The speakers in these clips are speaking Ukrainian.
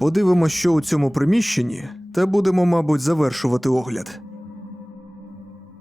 Подивимось, що у цьому приміщенні, та будемо, мабуть, завершувати огляд.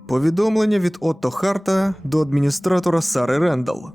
Повідомлення від Отто Харта до адміністратора Сари Рендал.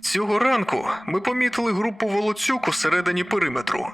Цього ранку ми помітили групу волоцюк усередині периметру.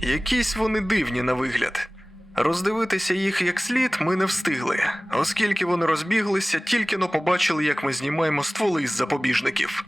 Якісь вони дивні на вигляд. Роздивитися їх як слід ми не встигли, оскільки вони розбіглися, тільки но побачили, як ми знімаємо стволи із запобіжників.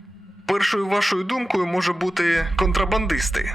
Першою вашою думкою може бути контрабандисти.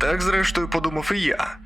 Так, зрештою, подумав і я.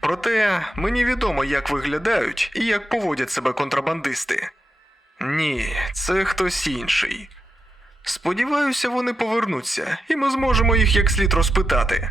Проте мені відомо, як виглядають і як поводять себе контрабандисти. Ні, це хтось інший. Сподіваюся, вони повернуться, і ми зможемо їх як слід розпитати.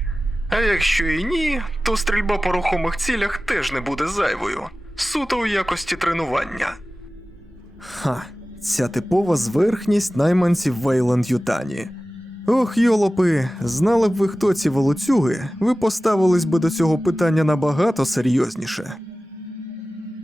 А якщо і ні, то стрільба по рухомих цілях теж не буде зайвою. Суто у якості тренування. Ха, ця типова зверхність найманців Вейланд Ютані. Ох, йолопи, знали б ви, хто ці волоцюги, ви поставились би до цього питання набагато серйозніше.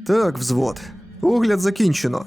Так, взвод. Огляд закінчено.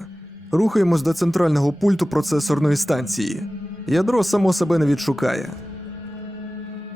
Рухаємось до центрального пульту процесорної станції. Ядро само себе не відшукає.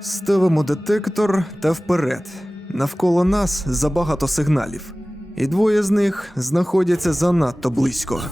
Ставимо детектор та вперед. Навколо нас забагато сигналів, і двоє з них знаходяться занадто близько.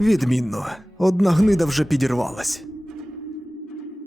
Відмінно, одна гнида вже підірвалась.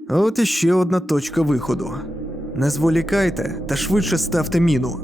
От іще одна точка виходу. Не зволікайте та швидше ставте міну.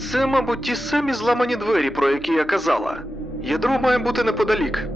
Це, мабуть, ті самі зламані двері, про які я казала. Ядро має бути неподалік.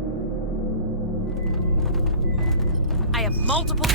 I have multiple.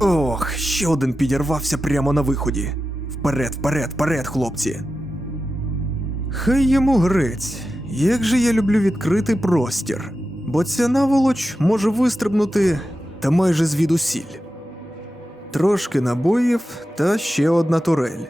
Ох, ще один підірвався прямо на виході. Вперед, вперед, вперед, хлопці. Хай йому грець. Як же я люблю відкритий простір, бо ця наволоч може вистрибнути та майже звідусіль. Трошки набоїв та ще одна турель.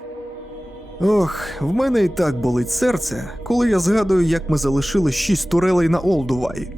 Ох, в мене і так болить серце, коли я згадую, як ми залишили шість турелей на Олдувай.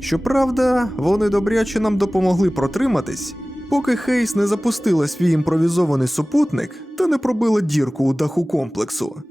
Щоправда, вони добряче нам допомогли протриматись, поки Хейс не запустила свій імпровізований супутник та не пробила дірку у даху комплексу.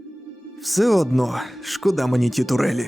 Все одно, шкода мені ті турелі.